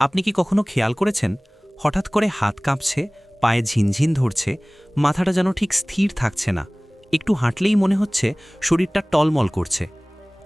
আপনি কি কখনো খেয়াল করেছেন? হঠাৎ করে হাত কাঁপছে, পায়ে ঝিনঝিন ধরছে, মাথাটা যেন ঠিক স্থির থাকছে না। একটু হাঁটলেই মনে হচ্ছে শরীরটা টলমল করছে।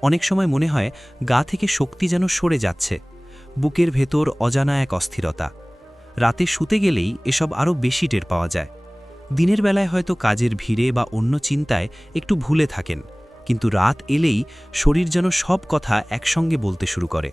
অনেক সময় মনে হয় গা থেকে শক্তি যেন সরে যাচ্ছে। বুকের ভেতর অজানা এক অস্থিরতা। রাতে শুতে গেলেই এসব আরও বেশি টের পাওয়া যায়। দিনের বেলায় হয়তো কাজের ভিড়ে বা অন্য চিন্তায় একটু ভুলে থাকেন। কিন্তু রাত এলেই শরীর যেন সব কথা একসঙ্গে বলতে শুরু করে।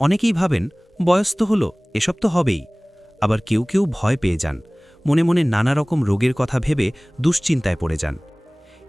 অনেকেই ভাবেন বয়স তো হলো, এসব তো হবেই। আবার কেউ কেউ ভয় পেয়ে যান, মনে মনে নানা রকম রোগের কথা ভেবে দুশ্চিন্তায় পড়ে যান।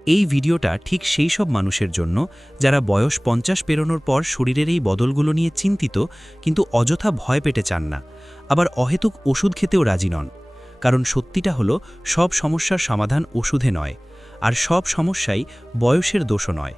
এই ভিডিওটা ঠিক সেই সব মানুষের জন্য, যারা বয়স পঞ্চাশ পেরোনোর পর শরীরের এই বদলগুলো নিয়ে চিন্তিত, কিন্তু অযথা ভয় পেটে চান না। আবার অহেতুক ওষুধ খেতেও রাজি নন। কারণ সত্যিটা হলো, সব সমস্যার সমাধান ওষুধে নয়, আর সব সমস্যাই বয়সের দোষও নয়।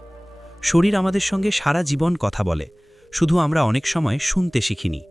শরীর আমাদের সঙ্গে সারা জীবন কথা বলে, শুধু আমরা অনেক সময় শুনতে শিখিনি।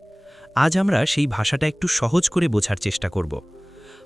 আজ আমরা সেই ভাষাটা একটু সহজ করে বোঝার চেষ্টা করব।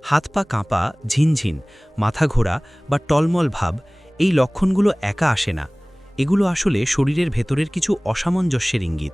হাত পা কাঁপা, ঝিনঝিন, মাথা ঘোরা বা টলমল ভাব, এই লক্ষণগুলো একা আসে না। এগুলো আসলে শরীরের ভেতরের কিছু অসামঞ্জস্যের ইঙ্গিত।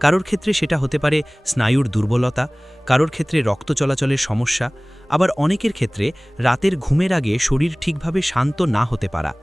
কারোর ক্ষেত্রে সেটা হতে পারে স্নায়ুর দুর্বলতা, কারোর ক্ষেত্রে রক্ত চলাচলের সমস্যা, আবার অনেকের ক্ষেত্রে রাতের ঘুমের আগে শরীর ঠিকভাবে শান্ত না হতে পারা।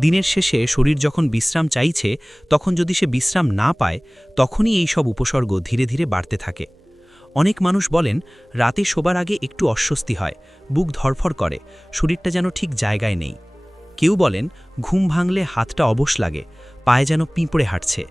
দিনের শেষে শরীর যখন বিশ্রাম চাইছে, তখন যদি সে বিশ্রাম না পায়, তখনই এই সব উপসর্গ ধীরে ধীরে বাড়তে থাকে। অনেক মানুষ বলেন, রাতে শোবার আগে একটু অস্বস্তি হয়, বুক ধরফর করে, শরীরটা যেন ঠিক জায়গায় নেই। কেউ বলেন, ঘুম ভাঙলে হাতটা অবশ লাগে, পায়ে যেন পিঁপড়ে হাঁটছে।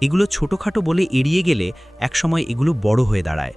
এগুলো ছোটোখাটো বলে এড়িয়ে গেলে একসময় এগুলো বড় হয়ে দাঁড়ায়।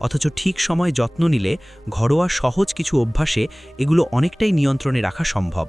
অথচ ঠিক সময় যত্ন নিলে ঘরোয়া সহজ কিছু অভ্যাসে এগুলো অনেকটাই নিয়ন্ত্রণে রাখা সম্ভব।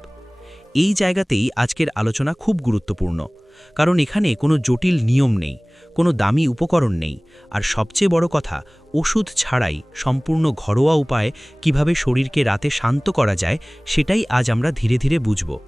এই জায়গাতেই আজকের আলোচনা খুব গুরুত্বপূর্ণ। কারণ এখানে কোনো জটিল নিয়ম নেই, কোনো দামি উপকরণ নেই। আর সবচেয়ে বড় কথা, ওষুধ ছাড়াই সম্পূর্ণ ঘরোয়া উপায়ে কীভাবে শরীরকে রাতে শান্ত করা যায়, সেটাই আজ আমরা ধীরে ধীরে বুঝব।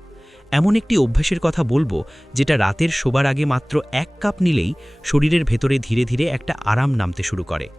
এমন একটি অভ্যাসের কথা বলব, যেটা রাতের শোবার আগে মাত্র এক কাপ নিলেই শরীরের ভেতরে ধীরে ধীরে একটা আরাম নামতে শুরু করে।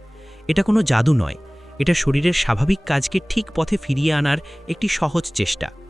এটা কোনো জাদু নয়, এটা শরীরের স্বাভাবিক কাজকে ঠিক পথে ফিরিয়ে আনার একটি সহজ চেষ্টা।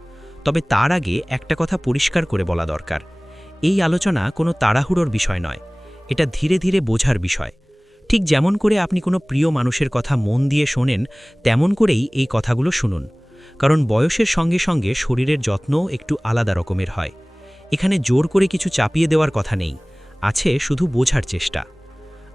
তবে তার আগে একটা কথা পরিষ্কার করে বলা দরকার। এই আলোচনা কোনো তাড়াহুড়োর বিষয় নয়। এটা ধীরে ধীরে বোঝার বিষয়। ঠিক যেমন করে আপনি কোনো প্রিয় মানুষের কথা মন দিয়ে শোনেন, তেমন করেই এই কথাগুলো শুনুন। কারণ বয়সের সঙ্গে সঙ্গে শরীরের যত্নও একটু আলাদা রকমের হয়। এখানে জোর করে কিছু চাপিয়ে দেওয়ার কথা নেই। আছে শুধু বোঝার চেষ্টা।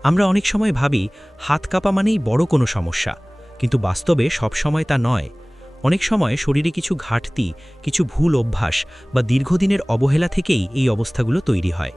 আমরা অনেক সময় ভাবি, হাত কাঁপা মানেই বড় কোনো সমস্যা। কিন্তু বাস্তবে সবসময় তা নয়। অনেক সময় শরীরে কিছু ঘাটতি, কিছু ভুল অভ্যাস বা দীর্ঘদিনের অবহেলা থেকেই এই অবস্থাগুলো তৈরি হয়।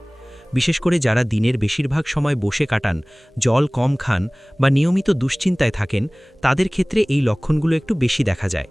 বিশেষ করে যারা দিনের বেশিরভাগ সময় বসে কাটান, জল কম খান বা নিয়মিত দুশ্চিন্তায় থাকেন, তাদের ক্ষেত্রে এই লক্ষণগুলো একটু বেশি দেখা যায়।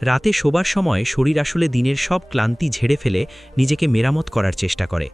রাতে শোবার সময় শরীর আসলে দিনের সব ক্লান্তি ঝেড়ে ফেলে নিজেকে মেরামত করার চেষ্টা করে।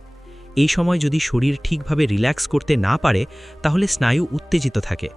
এই সময় যদি শরীর ঠিকভাবে রিল্যাক্স করতে না পারে, তাহলে স্নায়ু উত্তেজিত থাকে।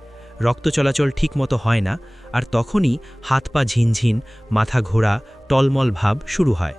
রক্ত চলাচল ঠিকমতো হয় না আর তখনই হাত পা ঝিনঝিন, মাথা ঘোরা, টলমল ভাব শুরু হয়।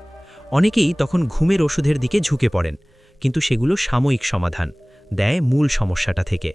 অনেকেই তখন ঘুমের ওষুধের দিকে ঝুঁকে পড়েন, কিন্তু সেগুলো সাময়িক সমাধান দেয় মূল সমস্যাটা থেকে।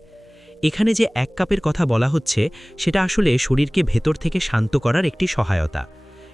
এখানে যে এক কাপের কথা বলা হচ্ছে, সেটা আসলে শরীরকে ভেতর থেকে শান্ত করার একটি সহায়তা।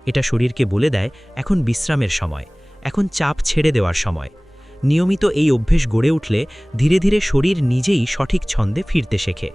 এটা শরীরকে বলে দেয়, এখন বিশ্রামের সময়, এখন চাপ ছেড়ে দেওয়ার সময়। নিয়মিত এই অভ্যেস গড়ে উঠলে ধীরে ধীরে শরীর নিজেই সঠিক ছন্দে ফিরতে শেখে।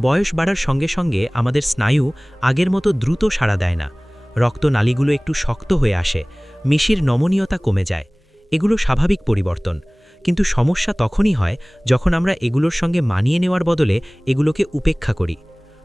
বয়স বাড়ার সঙ্গে সঙ্গে আমাদের স্নায়ু আগের মতো দ্রুত সাড়া দেয় না। রক্তনালীগুলো একটু শক্ত হয়ে আসে, মিশির নমনীয়তা কমে যায়। এগুলো স্বাভাবিক পরিবর্তন। কিন্তু সমস্যা তখনই হয় যখন আমরা এগুলোর সঙ্গে মানিয়ে নেওয়ার বদলে এগুলোকে উপেক্ষা করি।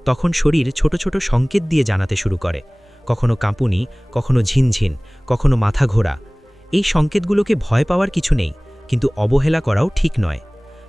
তখন শরীর ছোট ছোট সংকেত দিয়ে জানাতে শুরু করে। কখনো কাঁপুনি, কখনো ঝিনঝিন, কখনো মাথা ঘোরা। এই সংকেতগুলোকে ভয় পাওয়ার কিছু নেই, কিন্তু অবহেলা করাও ঠিক নয়।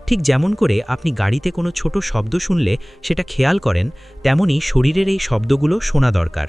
ঠিক যেমন করে আপনি গাড়িতে কোনো ছোট শব্দ শুনলে সেটা খেয়াল করেন, তেমনি শরীরের এই শব্দগুলো শোনা দরকার।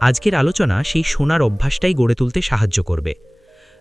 আজকের আলোচনা সেই শোনার অভ্যাসটাই গড়ে তুলতে সাহায্য করবে।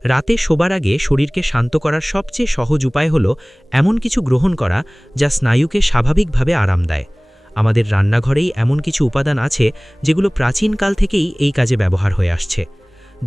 রাতে শোবার আগে শরীরকে শান্ত করার সবচেয়ে সহজ উপায় হল এমন কিছু গ্রহণ করা যা স্নায়ুকে স্বাভাবিকভাবে আরাম দেয়। আমাদের রান্নাঘরেই এমন কিছু উপাদান আছে যেগুলো প্রাচীনকাল থেকেই এই কাজে ব্যবহার হয়ে আসছে।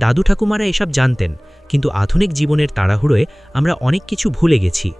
দাদু ঠাকুমারা এসব জানতেন, কিন্তু আধুনিক জীবনের তাড়াহুড়োয় আমরা অনেক কিছু ভুলে গেছি।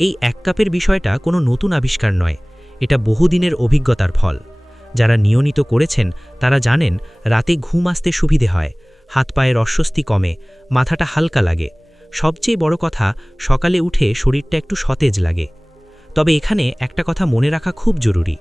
এই এক কাপের বিষয়টা কোনো নতুন আবিষ্কার নয়। এটা বহুদিনের অভিজ্ঞতার ফল। যারা নিয়মিত করেছেন, তারা জানেন, রাতে ঘুম আসতে সুবিধে হয়। হাত পায়ের অস্বস্তি কমে, মাথাটা হালকা লাগে। সবচেয়ে বড় কথা, সকালে উঠে শরীরটা একটু সতেজ লাগে। তবে এখানে একটা কথা মনে রাখা খুব জরুরি।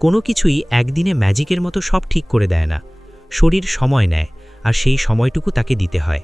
কোনো কিছুই একদিনে ম্যাজিকের মতো সব ঠিক করে দেয় না। শরীর সময় নেয়, আর সেই সময়টুকু তাকে দিতে হয়।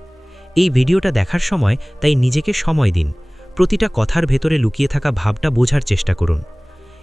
এই ভিডিওটা দেখার সময় তাই নিজেকে সময় দিন। প্রতিটা কথার ভেতরে লুকিয়ে থাকা ভাবটা বোঝার চেষ্টা করুন।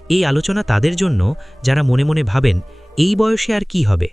এই আলোচনা তাদের জন্য, যারা মনে মনে ভাবেন, এই বয়সে আর কি হবে?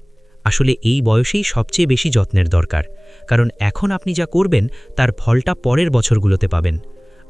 আসলে এই বয়সেই সবচেয়ে বেশি যত্নের দরকার। কারণ এখন আপনি যা করবেন, তার ফলটা পরের বছরগুলোতে পাবেন।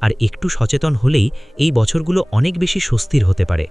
আর একটু সচেতন হলেই এই বছরগুলো অনেক বেশি স্বস্তির হতে পারে।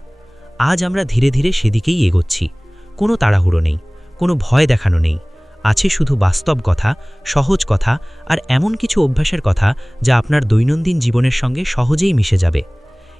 আজ আমরা ধীরে ধীরে সেদিকেই এগোচ্ছি। কোনো তাড়াহুড়ো নেই। কোনো ভয় দেখানো নেই। আছে শুধু বাস্তব কথা, সহজ কথা আর এমন কিছু অভ্যাসের কথা যা আপনার দৈনন্দিন জীবনের সঙ্গে সহজেই মিশে যাবে।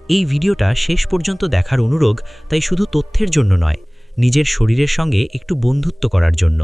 এই ভিডিওটা শেষ পর্যন্ত দেখার অনুরোধ, তাই শুধু তথ্যের জন্য নয়, নিজের শরীরের সঙ্গে একটু বন্ধুত্ব করার জন্য।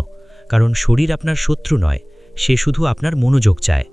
কারণ শরীর আপনার শত্রু নয়, সে শুধু আপনার মনোযোগ চায়।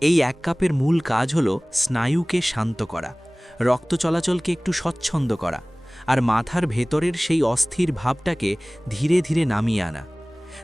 এই এক কাপের মূল কাজ হল স্নায়ুকে শান্ত করা, রক্ত চলাচলকে একটু স্বচ্ছন্দ করা, আর মাথার ভেতরের সেই অস্থির ভাবটাকে ধীরে ধীরে নামিয়ে আনা।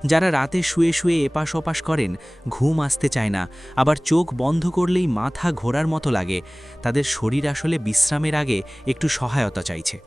যারা রাতে শুয়ে শুয়ে এপাশ ওপাশ করেন, ঘুম আসতে চায় না, আবার চোখ বন্ধ করলেই মাথা ঘোরার মতো লাগে। তাদের শরীর আসলে বিশ্রামের আগে একটু সহায়তা চাইছে।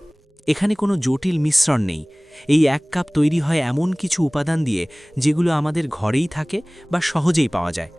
এখানে কোনো জটিল মিশ্রণ নেই। এই এক কাপ তৈরি হয় এমন কিছু উপাদান দিয়ে, যেগুলো আমাদের ঘরেই থাকে বা সহজেই পাওয়া যায়।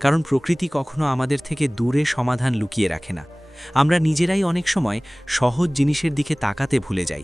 কারণ প্রকৃতি কখনো আমাদের থেকে দূরে সমাধান লুকিয়ে রাখে না। আমরা নিজেরাই অনেক সময় সহজ জিনিসের দিকে তাকাতে ভুলে যাই।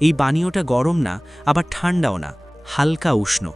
এই পানীয়টা গরম না, আবার ঠান্ডাও না। হালকা উষ্ণ,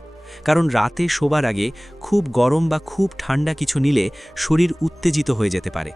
কারণ রাতে শোবার আগে খুব গরম বা খুব ঠান্ডা কিছু নিলে শরীর উত্তেজিত হয়ে যেতে পারে।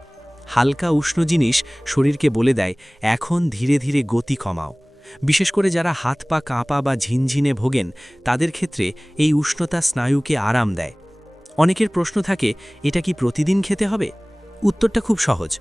হালকা উষ্ণ জিনিস শরীরকে বলে দেয়, এখন ধীরে ধীরে গতি কমাও। বিশেষ করে যারা হাত পা কাঁপা বা ঝিনঝিনে ভোগেন, তাদের ক্ষেত্রে এই উষ্ণতা স্নায়ুকে আরাম দেয়। অনেকের প্রশ্ন থাকে, এটা কি প্রতিদিন খেতে হবে? উত্তরটা খুব সহজ,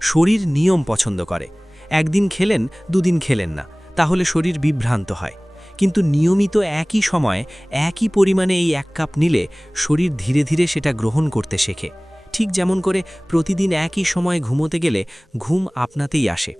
শরীর নিয়ম পছন্দ করে। একদিন খেলেন, দুদিন খেলেন না, তাহলে শরীর বিভ্রান্ত হয়। কিন্তু নিয়মিত একই সময় একই পরিমাণে এই এক কাপ নিলে শরীর ধীরে ধীরে সেটা গ্রহণ করতে শেখে। ঠিক যেমন করে প্রতিদিন একই সময় ঘুমোতে গেলে ঘুম আপনাতেই আসে।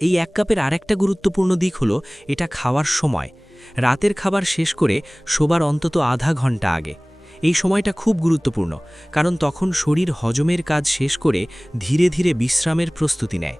এই এক কাপের আরেকটা গুরুত্বপূর্ণ দিক হলো এটা খাওয়ার সময়। রাতের খাবার শেষ করে শোবার অন্তত আধা ঘণ্টা আগে। এই সময়টা খুব গুরুত্বপূর্ণ, কারণ তখন শরীর হজমের কাজ শেষ করে ধীরে ধীরে বিশ্রামের প্রস্তুতি নেয়।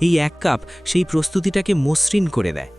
এই এক কাপ সেই প্রস্তুতিটাকে মসৃণ করে দেয়।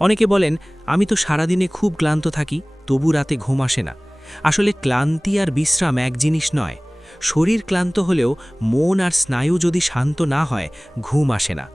অনেকে বলেন, আমি তো সারাদিনে খুব ক্লান্ত থাকি, তবু রাতে ঘুম আসে না। আসলে ক্লান্তি আর বিশ্রাম এক জিনিস নয়। শরীর ক্লান্ত হলেও মন আর স্নায়ু যদি শান্ত না হয়, ঘুম আসে না।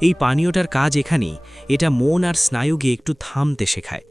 এই পানীয়টার কাজ এখানেই, এটা মন আর স্নায়ুকে একটু থামতে শেখায়।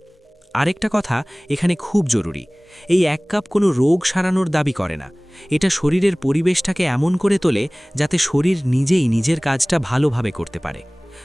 আরেকটা কথা এখানে খুব জরুরি, এই এক কাপ কোনো রোগ সারানোর দাবি করে না। এটা শরীরের পরিবেশটাকে এমন করে তোলে যাতে শরীর নিজেই নিজের কাজটা ভালোভাবে করতে পারে।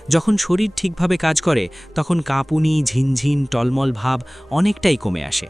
যখন শরীর ঠিকভাবে কাজ করে, তখন কাঁপুনি, ঝিনঝিন, টলমল ভাব অনেকটাই কমে আসে।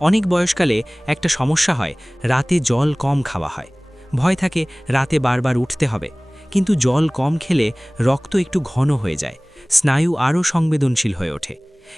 অনেক বয়সকালে একটা সমস্যা হয়, রাতে জল কম খাওয়া হয়। ভয় থাকে, রাতে বারবার উঠতে হবে। কিন্তু জল কম খেলে রক্ত একটু ঘন হয়ে যায়, স্নায়ু আরও সংবেদনশীল হয়ে ওঠে।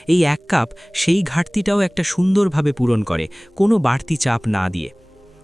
এই এক কাপ সেই ঘাটতিটাও একটা সুন্দরভাবে পূরণ করে, কোনো বাড়তি চাপ না দিয়ে।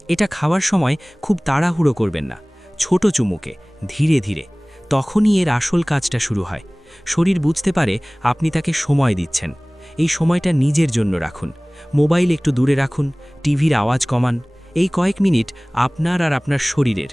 এটা খাওয়ার সময় খুব তাড়াহুড়ো করবেন না, ছোট চুমুকে, ধীরে ধীরে। তখনই এর আসল কাজটা শুরু হয়। শরীর বুঝতে পারে আপনি তাকে সময় দিচ্ছেন। এই সময়টা নিজের জন্য রাখুন। মোবাইল একটু দূরে রাখুন, টিভির আওয়াজ কমান, এই কয়েক মিনিট আপনার আর আপনার শরীরের।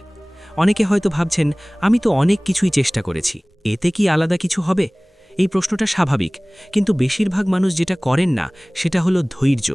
অনেকে হয়তো ভাবছেন, আমি তো অনেক কিছুই চেষ্টা করেছি, এতে কি আলাদা কিছু হবে? এই প্রশ্নটা স্বাভাবিক, কিন্তু বেশিরভাগ মানুষ যেটা করেন না, সেটা হলো ধৈর্য,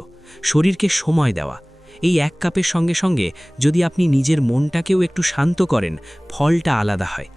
শরীরকে সময় দেওয়া। এই এক কাপের সঙ্গে সঙ্গে যদি আপনি নিজের মনটাকেও একটু শান্ত করেন, ফলটা আলাদা হয়।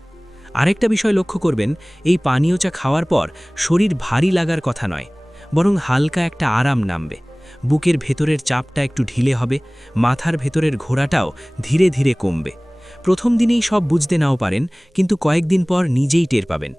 আরেকটা বিষয় লক্ষ্য করবেন, এই পানীয় চা খাওয়ার পর শরীর ভারী লাগার কথা নয়, বরং হালকা একটা আরাম নামবে। বুকের ভেতরের চাপটা একটু ঢিলে হবে, মাথার ভেতরের ঘোড়াটাও ধীরে ধীরে কমবে। প্রথম দিনেই সব বুঝতে নাও পারেন, কিন্তু কয়েকদিন পর নিজেই টের পাবেন।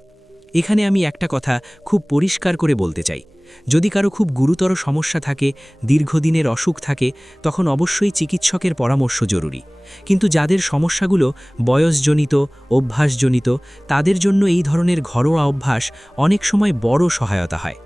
এখানে আমি একটা কথা খুব পরিষ্কার করে বলতে চাই। যদি কারও খুব গুরুতর সমস্যা থাকে, দীর্ঘদিনের অসুখ থাকে, তখন অবশ্যই চিকিৎসকের পরামর্শ জরুরি। কিন্তু যাদের সমস্যাগুলো বয়সজনিত, অভ্যাসজনিত, তাদের জন্য এই ধরনের ঘরোয়া অভ্যাস অনেক সময় বড় সহায়তা হয়।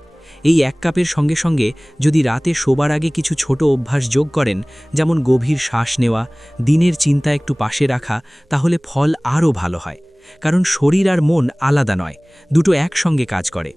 এই এক কাপের সঙ্গে সঙ্গে যদি রাতে শোবার আগে কিছু ছোট অভ্যাস যোগ করেন, যেমন গভীর শ্বাস নেওয়া, দিনের চিন্তা একটু পাশে রাখা, তাহলে ফল আরও ভালো হয়। কারণ শরীর আর মন আলাদা নয়, দুটো একসঙ্গে কাজ করে।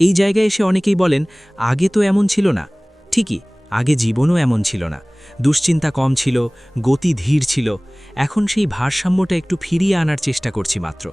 এই জায়গায় এসে অনেকেই বলেন, আগে তো এমন ছিল না। ঠিকই, আগে জীবনও এমন ছিল না। দুশ্চিন্তা কম ছিল, গতি ধীর ছিল। এখন সেই ভারসাম্যটা একটু ফিরিয়ে আনার চেষ্টা করছি মাত্র।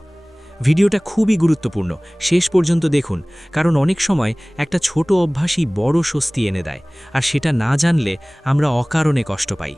ভিডিওটা খুবই গুরুত্বপূর্ণ, শেষ পর্যন্ত দেখুন, কারণ অনেক সময় একটা ছোট অভ্যাসই বড় স্বস্তি এনে দেয়, আর সেটা না জানলে আমরা অকারণে কষ্ট পাই।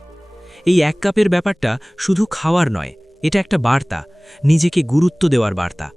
এই এক কাপের ব্যাপারটা শুধু খাওয়ার নয় এটা একটা বার্তা, নিজেকে গুরুত্ব দেওয়ার বার্তা।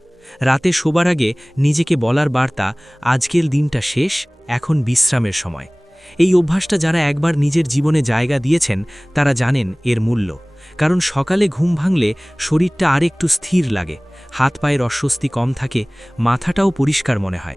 রাতে শোবার আগে নিজেকে বলার বার্তা, আজকের দিনটা শেষ, এখন বিশ্রামের সময়। এই অভ্যাসটা যারা একবার নিজের জীবনে জায়গা দিয়েছেন, তারা জানেন এর মূল্য। কারণ সকালে ঘুম ভাঙলে শরীরটা আরেকটু স্থির লাগে, হাত পায়ের অস্বস্তি কম থাকে, মাথাটাও পরিষ্কার মনে হয়।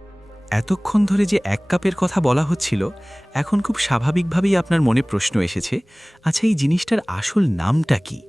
এতক্ষণ ধরে যে এক কাপের কথা বলা হচ্ছিল, এখন খুব স্বাভাবিকভাবেই আপনার মনে প্রশ্ন এসেছে আচ্ছা এই জিনিসটার আসল নামটা কি?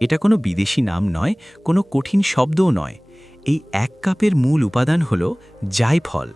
এটা কোনো বিদেশি নাম নয়, কোনো কঠিন শব্দও নয়। এই এক কাপের মূল উপাদান হল জায়ফল।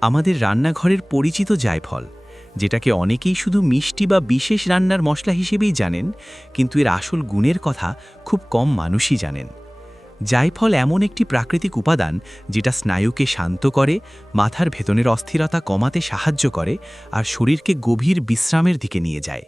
আমাদের রান্নাঘরের পরিচিত জায়ফল, যেটাকে অনেকেই শুধু মিষ্টি বা বিশেষ রান্নার মশলা হিসেবেই জানেন, কিন্তু এর আসল গুণের কথা খুব কম মানুষই জানেন। জায়ফল এমন একটি প্রাকৃতিক উপাদান যেটা স্নায়ুকে শান্ত করে, মাথার ভেতনের অস্থিরতা কমাতে সাহায্য করে, আর শরীরকে গভীর বিশ্রামের দিকে নিয়ে যায়।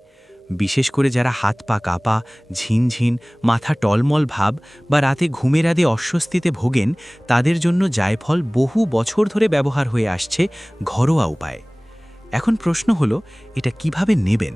বিশেষ করে যারা হাত পা কাপা, ঝিনঝিন, মাথা টলমল ভাব বা রাতে ঘুমের আদে অস্বস্তিতে ভোগেন, তাদের জন্য জায়ফল বহু বছর ধরে ব্যবহার হয়ে আসছে ঘরোয়া উপায়। এখন প্রশ্ন হলো, এটা কীভাবে নেবেন?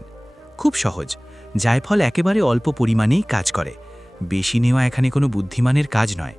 খুব সহজ। জায়ফল একেবারে অল্প পরিমাণেই কাজ করে। বেশি নেওয়া এখানে কোনো বুদ্ধিমানের কাজ নয়।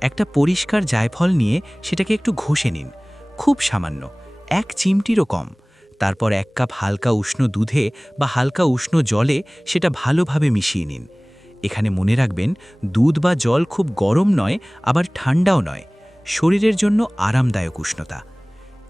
একটা পরিষ্কার জায়ফল নিয়ে সেটাকে একটু ঘষে নিন। খুব সামান্য। এক চিমটিরও কম। তারপর এক কাপ হালকা উষ্ণ দুধে বা হালকা উষ্ণ জলে সেটা ভালোভাবে মিশিয়ে নিন। এখানে মনে রাখবেন, দুধ বা জল খুব গরম নয়, আবার ঠান্ডাও নয়। শরীরের জন্য আরামদায়ক উষ্ণতা।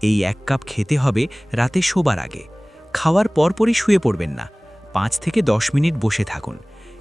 এই এক কাপ খেতে হবে রাতে শোবার আগে। খাওয়ার পরপরই শুয়ে পড়বেন না। পাঁচ থেকে দশ মিনিট বসে থাকুন।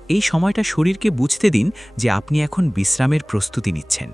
এই সময়টা শরীরকে বুঝতে দিন যে আপনি এখন বিশ্রামের প্রস্তুতি নিচ্ছেন।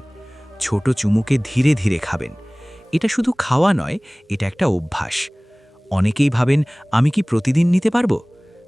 ছোট চুমুকে ধীরে ধীরে খাবেন। এটা শুধু খাওয়া নয়, এটা একটা অভ্যাস। অনেকেই ভাবেন, আমি কি প্রতিদিন নিতে পারব?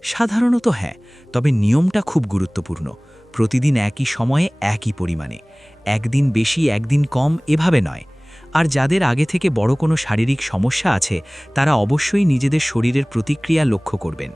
সাধারণত হ্যাঁ তবে নিয়মটা খুব গুরুত্বপূর্ণ। প্রতিদিন একই সময়ে একই পরিমাণে। একদিন বেশি, একদিন কম, এভাবে নয়। আর যাদের আগে থেকে বড় কোনো শারীরিক সমস্যা আছে, তারা অবশ্যই নিজেদের শরীরের প্রতিক্রিয়া লক্ষ্য করবেন।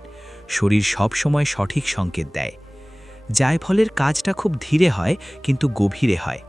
শরীর সব সময় সঠিক সংকেত দেয়। জায়ফলের কাজটা খুব ধীরে হয়, কিন্তু গভীরে হয়।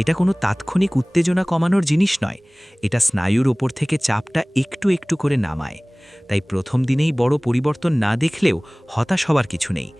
এটা কোনো তাৎক্ষণিক উত্তেজনা কমানোর জিনিস নয়। এটা স্নায়ুর ওপর থেকে চাপটা একটু একটু করে নামায়। তাই প্রথম দিনেই বড় পরিবর্তন না দেখলেও হতাশ হবার কিছু নেই।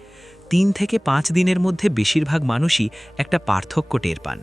তিন থেকে পাঁচ দিনের মধ্যে বেশিরভাগ মানুষই একটা পার্থক্য টের পান।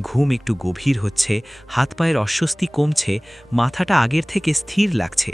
ঘুম একটু গভীর হচ্ছে, হাত পায়ের অস্বস্তি কমছে, মাথাটা আগের থেকে স্থির লাগছে।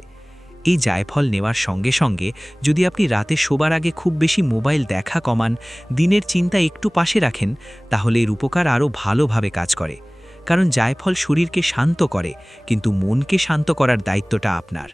এই জায়ফল নেওয়ার সঙ্গে সঙ্গে যদি আপনি রাতে শোবার আগে খুব বেশি মোবাইল দেখা কমান, দিনের চিন্তা একটু পাশে রাখেন, তাহলে এর উপকার আরও ভালোভাবে কাজ করে। কারণ জায়ফল শরীরকে শান্ত করে, কিন্তু মনকে শান্ত করার দায়িত্বটা আপনার।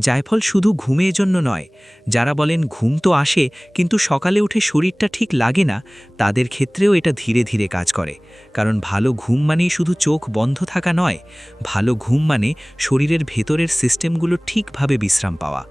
জায়ফল শুধু ঘুমের জন্য নয়। যারা বলেন ঘুম তো আসে, কিন্তু সকালে উঠে শরীরটা ঠিক লাগে না, তাদের ক্ষেত্রেও এটা ধীরে ধীরে কাজ করে। কারণ ভালো ঘুম মানেই শুধু চোখ বন্ধ থাকা নয়, ভালো ঘুম মানে শরীরের ভেতরের সিস্টেমগুলো ঠিকভাবে বিশ্রাম পাওয়া।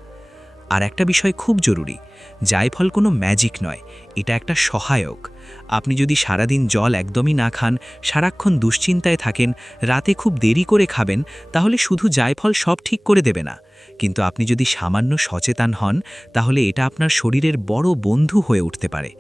আর একটা বিষয় খুব জরুরি জায়ফল কোনো ম্যাজিক নয়, এটা একটা সহায়ক। আপনি যদি সারাদিন জল একদমই না খান, সারাক্ষণ দুশ্চিন্তায় থাকেন, রাতে খুব দেরি করে খাবেন, তাহলে শুধু জায়ফল সব ঠিক করে দেবে না। কিন্তু আপনি যদি সামান্য সচেতন হন, তাহলে এটা আপনার শরীরের বড় বন্ধু হয়ে উঠতে পারে।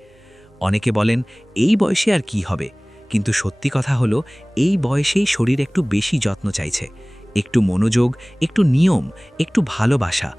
অনেকে বলেন, এই বয়সে আর কি হবে? কিন্তু সত্যি কথা হলো, এই বয়সেই শরীর একটু বেশি যত্ন চাইছে। একটু মনোযোগ, একটু নিয়ম, একটু ভালোবাসা।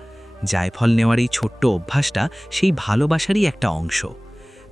জায়ফল নেওয়ার এই ছোট্ট অভ্যাসটা সেই ভালোবাসারই একটা অংশ।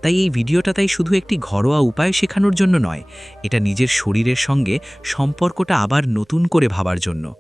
তাই এই ভিডিওটা তাই শুধু একটি ঘরোয়া উপায় শেখানোর জন্য নয়, এটা নিজের শরীরের সঙ্গে সম্পর্কটা আবার নতুন করে ভাবার জন্য।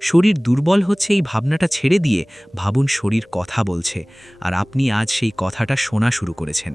শরীর দুর্বল হচ্ছে এই ভাবনাটা ছেড়ে দিয়ে ভাবুন শরীর কথা বলছে, আর আপনি আজ সেই কথাটা শোনা শুরু করেছেন।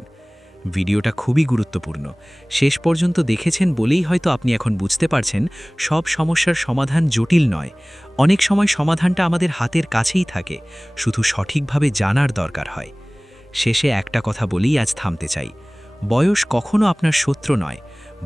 ভিডিওটা খুবই গুরুত্বপূর্ণ। শেষ পর্যন্ত দেখেছেন বলেই হয়তো আপনি এখন বুঝতে পারছেন, সব সমস্যার সমাধান জটিল নয়। অনেক সময় সমাধানটা আমাদের হাতের কাছেই থাকে, শুধু সঠিকভাবে জানার দরকার হয়। শেষে একটা কথা বলেই আজ থামতে চাই। বয়স কখনো আপনার শত্রু নয়।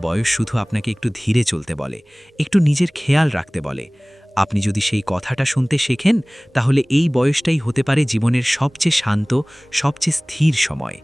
বয়স শুধু আপনাকে একটু ধীরে চলতে বলে, একটু নিজের খেয়াল রাখতে বলে। আপনি যদি সেই কথাটা শুনতে শেখেন, তাহলে এই বয়সটাই হতে পারে জীবনের সবচেয়ে শান্ত, সবচেয়ে স্থির সময়।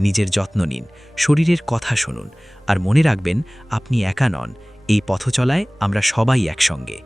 নিজের যত্ন নিন, শরীরের কথা শুনুন, আর মনে রাখবেন, আপনি একা নন। এই পথচলায় আমরা সবাই একসঙ্গে।